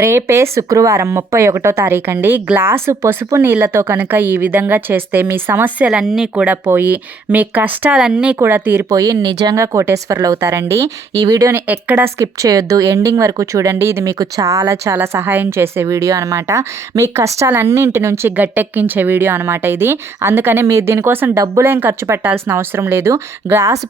రేపే శుక్రవారం ముప్పై ఒకటో తారీఖు అండి గ్లాసు పసుపు నీళ్ళతో కనుక ఈ విధంగా చేస్తే మీ సమస్యలన్నీ కూడా పోయి మీ కష్టాలన్నీ కూడా తీరిపోయి నిజంగా కోటేశ్వర్లు అవుతారండి. ఈ వీడియోని ఎక్కడా స్కిప్ చేయొద్దు. ఎండింగ్ వరకు చూడండి. ఇది మీకు చాలా చాలా సహాయం చేసే వీడియో అనమాట మీ కష్టాలన్నింటి నుంచి గట్టెక్కించే వీడియో అనమాట ఇది. అందుకని మీరు దీనికోసం డబ్బులేం ఖర్చు పెట్టాల్సిన అవసరం లేదు. గ్లాసు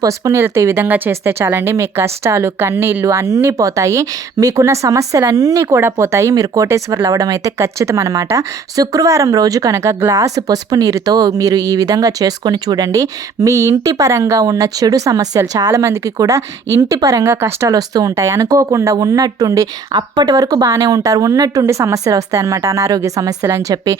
పసుపు నీళ్ళతో ఈ విధంగా చేస్తే చాలండి. మీ కష్టాలు కన్నీళ్ళు అన్నీ పోతాయి. మీకున్న సమస్యలన్నీ కూడా పోతాయి. మీరు కోటేశ్వర్లు అవ్వడం అయితే ఖచ్చితం అనమాట శుక్రవారం రోజు కనుక గ్లాసు పసుపు నీరుతో మీరు ఈ విధంగా చేసుకొని చూడండి. మీ ఇంటి పరంగా ఉన్న చెడు సమస్యలు చాలామందికి కూడా ఇంటి పరంగా కష్టాలు వస్తూ ఉంటాయి. అనుకోకుండా ఉన్నట్టుండి అప్పటి వరకు బాగానే ఉంటారు. ఉన్నట్టుండి సమస్యలు వస్తాయన్నమాట అనారోగ్య సమస్యలు అని చెప్పి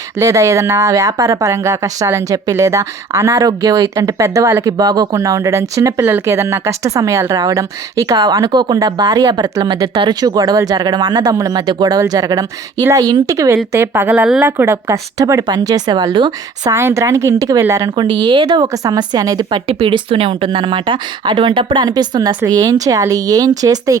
లేదా ఏదన్నా వ్యాపార పరంగా కష్టాలని చెప్పి లేదా అనారోగ్య అంటే పెద్దవాళ్ళకి బాగోకుండా ఉండడం చిన్నపిల్లలకి ఏదన్నా కష్ట సమయాలు రావడం ఇక అనుకోకుండా భార్యాభర్తల మధ్య తరచూ గొడవలు జరగడం అన్నదమ్ముల మధ్య గొడవలు జరగడం ఇలా ఇంటికి వెళ్తే పగలల్లా కూడా కష్టపడి పనిచేసే వాళ్ళు సాయంత్రానికి ఇంటికి వెళ్ళారనుకోండి ఏదో ఒక సమస్య అనేది పట్టి పీడిస్తూనే ఉంటుందన్నమాట. అటువంటప్పుడు అనిపిస్తుంది అసలు ఏం చేయాలి ఏం చేస్తే ఈ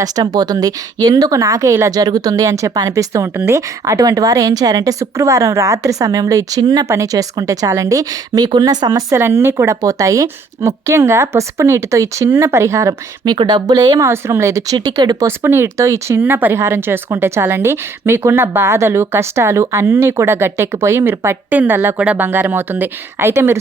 కష్టం పోతుంది ఎందుకు నాకే ఇలా జరుగుతుంది అని చెప్పి అనిపిస్తూ ఉంటుంది. అటువంటి వారు ఏం చేయాలంటే శుక్రవారం రాత్రి సమయంలో ఈ చిన్న పని చేసుకుంటే చాలండి మీకున్న సమస్యలన్నీ కూడా పోతాయి. ముఖ్యంగా పసుపు నీటితో ఈ చిన్న పరిహారం మీకు డబ్బులు అవసరం లేదు చిటికెడు పసుపు నీటితో ఈ చిన్న పరిహారం చేసుకుంటే చాలండి మీకున్న బాధలు కష్టాలు అన్నీ కూడా గట్టెక్కిపోయి మీరు పట్టిందల్లా కూడా బంగారం అవుతుంది. అయితే మీరు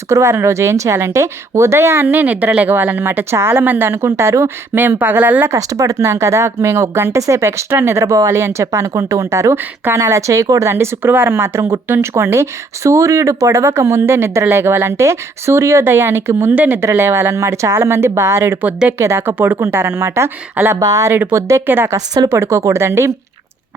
శుక్రవారం రోజు ఏం చేయాలంటే ఉదయాన్నే నిద్ర లెగవాలన్నమాట. చాలామంది అనుకుంటారు మేము పగలల్లా కష్టపడుతున్నాం కదా మేము ఒక గంట సేపు ఎక్స్ట్రా నిద్రపోవాలి అని చెప్పి అనుకుంటూ ఉంటారు. కానీ అలా చేయకూడదండి. శుక్రవారం మాత్రం గుర్తుంచుకోండి సూర్యుడు పొడవక ముందే నిద్ర లేగవాలంటే సూర్యోదయానికి ముందే నిద్ర లేవాలన్నమాట. చాలామంది బారెడు పొద్దెక్కేదాకా పడుకుంటారనమాట అలా బారెడు పొద్దెక్కేదాకా అస్సలు పడుకోకూడదండి.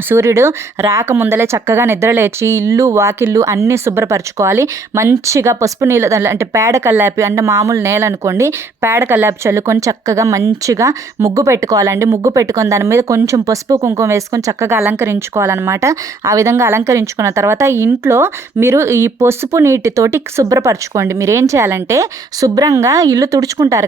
సూర్యుడు రాకముందలే చక్కగా నిద్రలేచి ఇల్లు వాకిళ్ళు అన్నీ శుభ్రపరచుకోవాలి. మంచిగా పసుపు నీళ్ళ అంటే పేడ కల్లాపి అంటే మామూలు నేల అనుకోండి పేడ కల్లాపి చల్లుకొని చక్కగా మంచిగా ముగ్గు పెట్టుకోవాలండి. ముగ్గు పెట్టుకొని దాని మీద కొంచెం పసుపు కుంకుమ వేసుకొని చక్కగా అలంకరించుకోవాలన్నమాట. ఆ విధంగా అలంకరించుకున్న తర్వాత ఇంట్లో మీరు ఈ పసుపు నీటితోటి శుభ్రపరచుకోండి. మీరు ఏం చేయాలంటే శుభ్రంగా ఇల్లు తుడుచుకుంటారు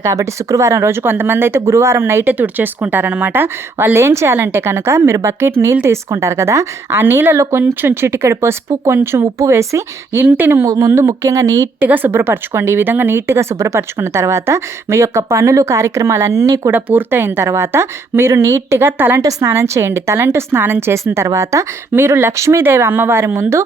కాబట్టి శుక్రవారం రోజు కొంతమంది అయితే గురువారం నైటే తుడిచేసుకుంటారనమాట వాళ్ళు ఏం చేయాలంటే కనుక మీరు బకెట్ నీళ్ళు తీసుకుంటారు కదా. ఆ నీళ్ళలో కొంచెం చిటికెడు పసుపు కొంచెం ఉప్పు వేసి ఇంటిని ముందు ముఖ్యంగా నీట్గా శుభ్రపరచుకోండి. ఈ విధంగా నీట్గా శుభ్రపరచుకున్న తర్వాత మీ యొక్క పనులు కార్యక్రమాలన్నీ కూడా పూర్తయిన తర్వాత మీరు నీట్గా తలంటు స్నానం చేయండి. తలంటు స్నానం చేసిన తర్వాత మీరు లక్ష్మీదేవి అమ్మవారి ముందు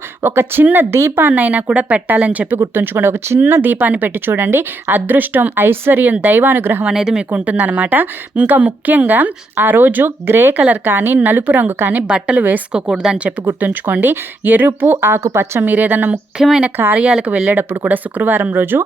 ఒక చిన్న దీపాన్నైనా కూడా పెట్టాలని చెప్పి గుర్తుంచుకోండి. ఒక చిన్న దీపాన్ని పెట్టి చూడండి. అదృష్టం ఐశ్వర్యం దైవానుగ్రహం అనేది మీకు ఉంటుందన్నమాట. ఇంకా ముఖ్యంగా ఆ రోజు గ్రే కలర్ కానీ నలుపు రంగు కానీ బట్టలు వేసుకోకూడదు అని చెప్పి గుర్తుంచుకోండి. ఎరుపు ఆకుపచ్చ మీరు ఏదన్నా ముఖ్యమైన కార్యాలకు వెళ్ళేటప్పుడు కూడా శుక్రవారం రోజు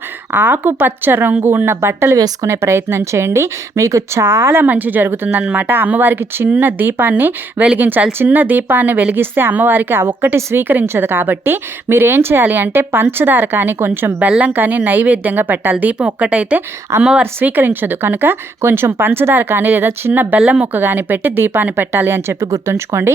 ఆకుపచ్చ రంగు ఉన్న బట్టలు వేసుకునే ప్రయత్నం చేయండి. మీకు చాలా మంచి జరుగుతుందన్నమాట. అమ్మవారికి చిన్న దీపాన్ని వెలిగించాలి. చిన్న దీపాన్ని వెలిగిస్తే అమ్మవారికి ఆ ఒక్కటి స్వీకరించదు కాబట్టి మీరు ఏం చేయాలి అంటే పంచదార కానీ కొంచెం బెల్లం కానీ నైవేద్యంగా పెట్టాలి. దీపం ఒక్కటైతే అమ్మవారు స్వీకరించదు. కనుక కొంచెం పంచదార కానీ లేదా చిన్న బెల్లం ముక్క కానీ పెట్టి దీపాన్ని పెట్టాలి అని చెప్పి గుర్తుంచుకోండి.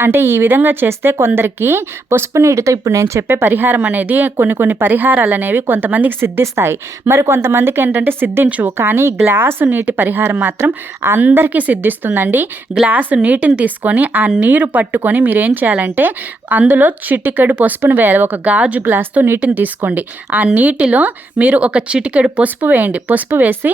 అంటే ఈ విధంగా చేస్తే కొందరికి పసుపు నీటితో ఇప్పుడు నేను చెప్పే పరిహారం అనేది కొన్ని కొన్ని పరిహారాలు అనేవి కొంతమందికి సిద్ధిస్తాయి. మరి కొంతమందికి ఏంటంటే సిద్ధించవు. కానీ గ్లాసు నీటి పరిహారం మాత్రం అందరికీ సిద్ధిస్తుందండి. గ్లాసు నీటిని తీసుకొని ఆ నీరు పట్టుకొని మీరు ఏం చేయాలంటే అందులో చిటికెడు పసుపును వేయాలి. ఒక గాజు గ్లాస్తో నీటిని తీసుకోండి. ఆ నీటిలో మీరు ఒక చిటికెడు పసుపు వేయండి. పసుపు వేసి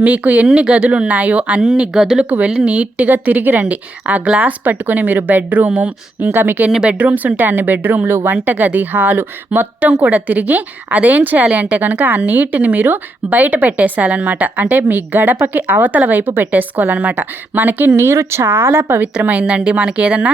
మీకు ఎన్ని గదులు ఉన్నాయో అన్ని గదులకు వెళ్ళి నీట్గా తిరిగి రండి. ఆ గ్లాస్ పట్టుకొని మీరు బెడ్రూము ఇంకా మీకు ఎన్ని బెడ్రూమ్స్ ఉంటే అన్ని బెడ్రూమ్లు వంటగది హాలు మొత్తం కూడా తిరిగి అదేం చేయాలి అంటే కనుక ఆ నీటిని మీరు బయట పెట్టేసేయాలన్నమాట. అంటే మీ గడపకి అవతల వైపు పెట్టేసుకోవాలన్నమాట. మనకి నీరు చాలా పవిత్రమైందండి. మనకి ఏదన్నా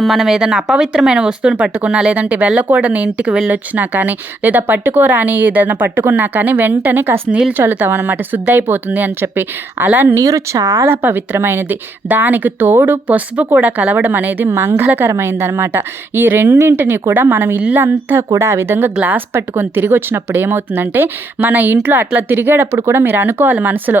మనం ఏదన్నా అపవిత్రమైన వస్తువుని పట్టుకున్నా లేదంటే వెళ్ళకూడని ఇంటికి వెళ్ళొచ్చినా కానీ లేదా పట్టుకోరాని ఏదైనా పట్టుకున్నా కానీ వెంటనే కాస్త నీళ్ళు చల్లుతాం అనమాట శుద్ధి అయిపోతుంది అని చెప్పి. అలా నీరు చాలా పవిత్రమైనది. దానికి తోడు పసుపు కూడా కలవడం అనేది మంగళకరమైందనమాట ఈ రెండింటిని కూడా మనం ఇల్లంతా కూడా ఆ విధంగా గ్లాస్ పట్టుకొని తిరిగి వచ్చినప్పుడు ఏమవుతుందంటే మన ఇంట్లో అట్లా తిరిగేటప్పుడు కూడా మీరు అనుకోవాలి మనసులో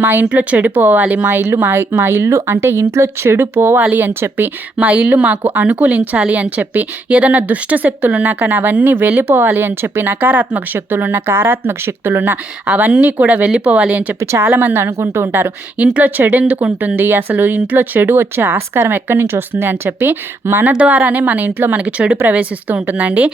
మా ఇంట్లో చెడిపోవాలి మా ఇల్లు మా మా ఇల్లు అంటే ఇంట్లో చెడు పోవాలి అని చెప్పి మా ఇల్లు మాకు అనుకూలించాలి అని చెప్పి ఏదైనా దుష్ట శక్తులు ఉన్నా కానీ అవన్నీ వెళ్ళిపోవాలి అని చెప్పి నకారాత్మక శక్తులు ఉన్న కారాత్మక శక్తులు ఉన్న అవన్నీ కూడా వెళ్ళిపోవాలి అని చెప్పి చాలామంది అనుకుంటూ ఉంటారు. ఇంట్లో చెడు ఎందుకు ఉంటుంది? అసలు ఇంట్లో చెడు వచ్చే ఆస్కారం ఎక్కడి నుంచి వస్తుంది? అని చెప్పి మన ద్వారానే మన ఇంట్లో మనకి చెడు ప్రవేశిస్తూ ఉంటుందండి.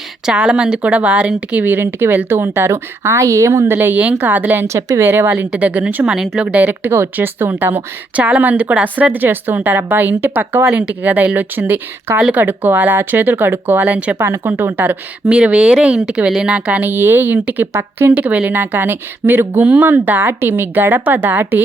చాలామంది కూడా వారింటికి వీరింటికి వెళ్తూ ఉంటారు. ఆ ఏముందిలే ఏం కాదులే అని చెప్పి వేరే వాళ్ళ ఇంటి దగ్గర నుంచి మన ఇంట్లోకి డైరెక్ట్గా వచ్చేస్తూ ఉంటాము. చాలామంది కూడా అశ్రద్ధ చేస్తూ ఉంటారు. అబ్బా ఇంటి పక్క వాళ్ళ ఇంటికి కదా వచ్చింది కాళ్ళు కడుక్కోవాలా చేతులు కడుక్కోవాలని చెప్పి అనుకుంటూ ఉంటారు. మీరు వేరే ఇంటికి వెళ్ళినా కానీ ఏ ఇంటికి పక్కింటికి వెళ్ళినా కానీ మీరు గుమ్మం దాటి మీ గడప దాటి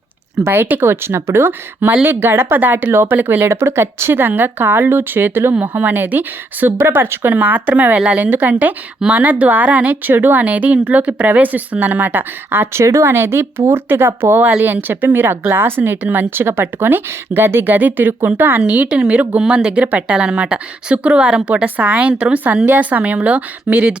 బయటికి వచ్చినప్పుడు మళ్ళీ గడప దాటి లోపలికి వెళ్ళేటప్పుడు ఖచ్చితంగా కాళ్ళు చేతులు మొహం అనేది శుభ్రపరచుకొని మాత్రమే వెళ్ళాలి. ఎందుకంటే మన ద్వారానే చెడు అనేది ఇంట్లోకి ప్రవేశిస్తుందనమాట ఆ చెడు అనేది పూర్తిగా పోవాలి అని చెప్పి మీరు ఆ గ్లాసు నీటిని మంచిగా పట్టుకొని గది గది తిరుక్కుంటూ ఆ నీటిని మీరు గుమ్మం దగ్గర పెట్టాలన్నమాట. శుక్రవారం పూట సాయంత్రం సంధ్యా సమయంలో మీరు ఇది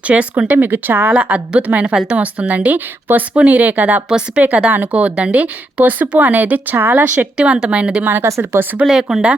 చేసుకుంటే మీకు చాలా అద్భుతమైన ఫలితం వస్తుందండి. పసుపు నీరే కదా పసుపే కదా అనుకోవద్దండి. పసుపు అనేది చాలా శక్తివంతమైనది. మనకు అసలు పసుపు లేకుండా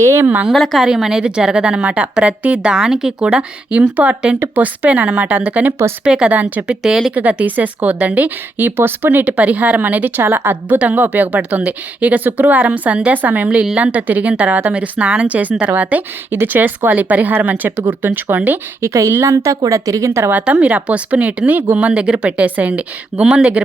ఏ మంగళ కార్యం అనేది జరగదనమాట ప్రతి దానికి కూడా ఇంపార్టెంట్ పసుపేనమాట అందుకని పసుపే కదా అని చెప్పి తేలికగా తీసేసుకోవద్దండి. ఈ పసుపు నీటి పరిహారం అనేది చాలా అద్భుతంగా ఉపయోగపడుతుంది. ఇక శుక్రవారం సంధ్యా సమయంలో ఇల్లంతా తిరిగిన తర్వాత మీరు స్నానం చేసిన తర్వాతే ఇది చేసుకోవాలి పరిహారం అని చెప్పి గుర్తుంచుకోండి. ఇక ఇల్లంతా కూడా తిరిగిన తర్వాత మీరు ఆ పసుపు నీటిని గుమ్మం దగ్గర పెట్టేసేయండి. గుమ్మం దగ్గర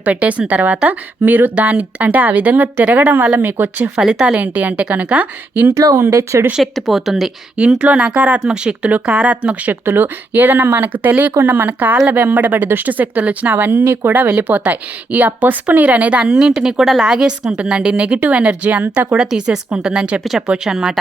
పెట్టేసిన తర్వాత మీరు దాన్ని అంటే ఆ విధంగా విధంగా తిరగడం వల్ల మీకు వచ్చే ఫలితాలు ఏంటి అంటే కనుక ఇంట్లో ఉండే చెడు శక్తి పోతుంది. ఇంట్లో నకారాత్మక శక్తులు కారాత్మక శక్తులు ఏదైనా మనకు తెలియకుండా మన కాళ్ళ వెంబడబడి దుష్ట శక్తులు వచ్చినా అవన్నీ కూడా వెళ్ళిపోతాయి. ఈ ఆ పసుపు నీరు అనేది అన్నింటినీ కూడా లాగేసుకుంటుందండి. నెగిటివ్ ఎనర్జీ అంతా కూడా తీసేసుకుంటుందని చెప్పి చెప్పవచ్చు అనమాట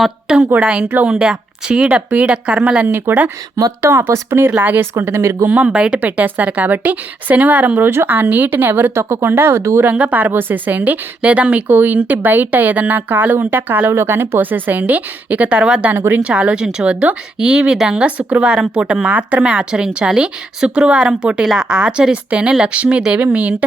మొత్తం కూడా ఇంట్లో ఉండే చీడ పీడ కర్మలన్నీ కూడా మొత్తం ఆ పసుపు నీరు లాగేసుకుంటుంది. మీరు గుమ్మం బయట పెట్టేస్తారు కాబట్టి శనివారం రోజు ఆ నీటిని ఎవరు తొక్కకుండా దూరంగా పారబోసేసేయండి. లేదా మీకు ఇంటి బయట ఏదన్నా కాలువ ఉంటే ఆ కాలువలో కానీ పోసేసేయండి. ఇక తర్వాత దాని గురించి ఆలోచించవద్దు. ఈ విధంగా శుక్రవారం పూట మాత్రమే ఆచరించాలి. శుక్రవారం పూట ఇలా ఆచరిస్తేనే లక్ష్మీదేవి మీ ఇంట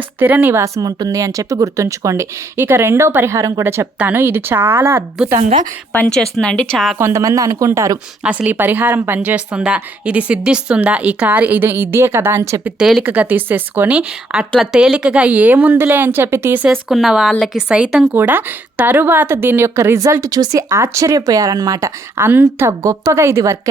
స్థిర నివాసం ఉంటుంది అని చెప్పి గుర్తుంచుకోండి. ఇక రెండో పరిహారం కూడా చెప్తాను. ఇది చాలా అద్భుతంగా పనిచేస్తుందండి. చా కొంతమంది అనుకుంటారు ఉంటారు అసలు ఈ పరిహారం పనిచేస్తుందా? ఇది సిద్ధిస్తుందా? ఈ కార్య ఇది ఇదే కదా అని చెప్పి తేలికగా తీసేసుకొని అట్లా తేలికగా ఏముందిలే అని చెప్పి తీసేసుకున్న వాళ్ళకి సైతం కూడా తరువాత దీని యొక్క రిజల్ట్ చూసి ఆశ్చర్యపోయారనమాట అంత గొప్పగా ఇది వర్క్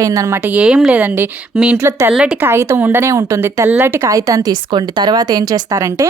అయిందనమాట ఏం లేదండి. మీ ఇంట్లో తెల్లటి కాగితం ఉండనే ఉంటుంది. తెల్లటి కాగితాన్ని తీసుకోండి. తర్వాత ఏం చేస్తారంటే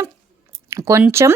కొంచెం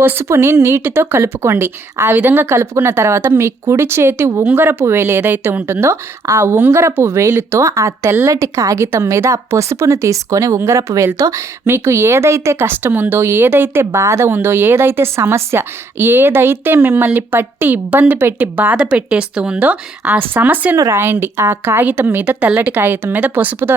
పసుపుని నీటితో కలుపుకోండి. ఆ విధంగా కలుపుకున్న తర్వాత మీ కుడి చేతి ఉంగరపు వేలు ఏదైతే ఉంటుందో ఆ ఉంగరపు వేలుతో ఆ తెల్లటి కాగితం మీద ఆ పసుపును తీసుకొని ఉంగరపు వేలుతో మీకు ఏదైతే కష్టం ఉందో ఏదైతే బాధ ఉందో ఏదైతే సమస్య ఏదైతే మిమ్మల్ని పట్టి ఇబ్బంది పెట్టి బాధ పెట్టేస్తూ ఉందో ఆ సమస్యను రాయండి. ఆ కాగితం మీద తెల్లటి కాగితం మీద పసుపుతో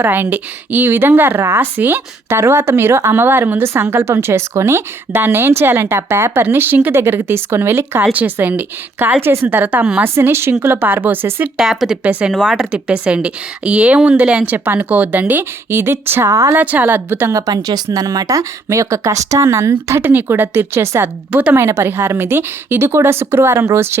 రాయండి. ఈ విధంగా రాసి తర్వాత మీరు అమ్మవారి ముందు సంకల్పం చేసుకొని దాన్ని ఏం చేయాలంటే ఆ పేపర్ని షింక్ దగ్గరికి తీసుకొని వెళ్ళి కాల్చేసేయండి కాల్చేసిన తర్వాత ఆ మసిని షింకులో పారబోసేసి ట్యాప్ తిప్పేసేయండి వాటర్ తిప్పేసేయండి. ఏముందిలే అని చెప్పి అనుకోవద్దండి. ఇది చాలా చాలా అద్భుతంగా పనిచేస్తుంది అనమాట మీ యొక్క కష్టాన్ని అంతటిని కూడా తీర్చేసే అద్భుతమైన పరిహారం ఇది. ఇది కూడా శుక్రవారం రోజు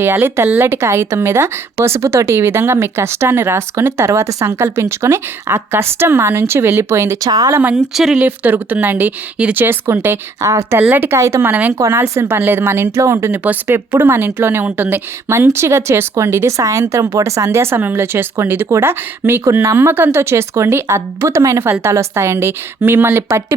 చేయాలి. తెల్లటి కాగితం మీద పసుపుతోటి ఈ విధంగా మీ కష్టాన్ని రాసుకొని తర్వాత సంకల్పించుకొని ఆ కష్టం మా నుంచి వెళ్ళిపోయింది. చాలా మంచి రిలీఫ్ దొరుకుతుందండి. ఇది చేసుకుంటే ఆ తెల్ల తెల్లటి కాగితం మనం ఏం కొనాల్సిన పని లేదు. మన ఇంట్లో ఉంటుంది. పసుపు ఎప్పుడు మన ఇంట్లోనే ఉంటుంది. మంచిగా చేసుకోండి. ఇది సాయంత్రం పూట సంధ్యా సమయంలో చేసుకోండి. ఇది కూడా మీకు నమ్మకంతో చేసుకోండి. అద్భుతమైన ఫలితాలు వస్తాయండి. మిమ్మల్ని పట్టి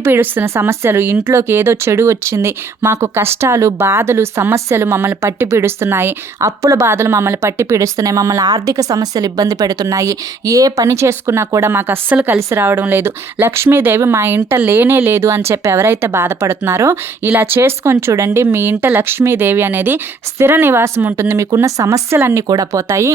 పీడుస్తున్న సమస్యలు ఇంట్లోకి ఏదో చెడు వచ్చింది మాకు కష్టాలు బాధలు సమస్యలు మమ్మల్ని పట్టి పీడుస్తున్నాయి. అప్పుల బాధలు మమ్మల్ని పట్టి పీడిస్తున్నాయి. మమ్మల్ని ఆర్థిక సమస్యలు ఇబ్బంది పెడుతున్నాయి. ఏ పని చేసుకున్నా కూడా మాకు అస్సలు కలిసి రావడం లేదు. లక్ష్మీదేవి మా ఇంట లేనే లేదు అని చెప్పి ఎవరైతే బాధపడుతున్నారో ఇలా చేసుకొని చూడండి మీ ఇంట లక్ష్మీదేవి అనేది స్థిర నివాసం ఉంటుంది. మీకున్న సమస్యలన్నీ కూడా పోతాయి.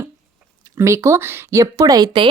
మీకు ఎప్పుడైతే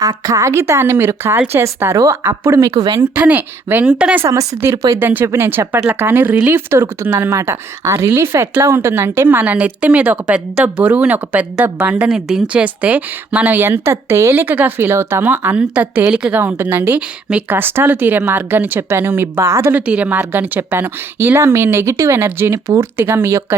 ఆ కాగితాన్ని మీరు కాల్ చేస్తారో అప్పుడు మీకు వెంటనే వెంటనే సమస్య తీరిపోయిద్దని చెప్పి నేను చెప్పట్లా కానీ రిలీఫ్ దొరుకుతుందనమాట ఆ రిలీఫ్ ఎట్లా ఉంటుందంటే మన నెత్తి మీద ఒక పెద్ద బరువుని ఒక పెద్ద బండని దించేస్తే మనం ఎంత తేలికగా ఫీల్ అవుతామో అంత తేలికగా ఉంటుందండి. మీ కష్టాలు తీరే మార్గాన్ని చెప్పాను మీ బాధలు తీరే మార్గాన్ని చెప్పాను. ఇలా మీ నెగిటివ్ ఎనర్జీని పూర్తిగా మీ యొక్క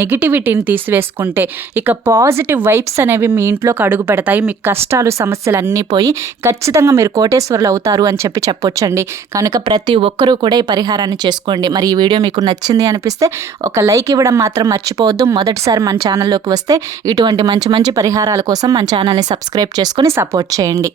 నెగిటివిటీని తీసివేసుకుంటే ఇక పాజిటివ్ వైబ్స్ అనేవి మీ ఇంట్లోకి అడుగు పెడతాయి మీ కష్టాలు సమస్యలు అన్నీ పోయి ఖచ్చితంగా మీరు కోటేశ్వరులు అవుతారు అని చెప్పి చెప్పొచ్చండి. కనుక ప్రతి ఒక్కరూ కూడా ఈ పరిహారాన్ని చేసుకోండి. మరి ఈ వీడియో మీకు నచ్చింది అనిపిస్తే ఒక లైక్ ఇవ్వడం మాత్రం మర్చిపోవద్దు. మొదటిసారి మన ఛానల్లోకి వస్తే ఇటువంటి మంచి మంచి పరిహారాల కోసం మన ఛానల్ని సబ్స్క్రైబ్ చేసుకొని సపోర్ట్ చేయండి.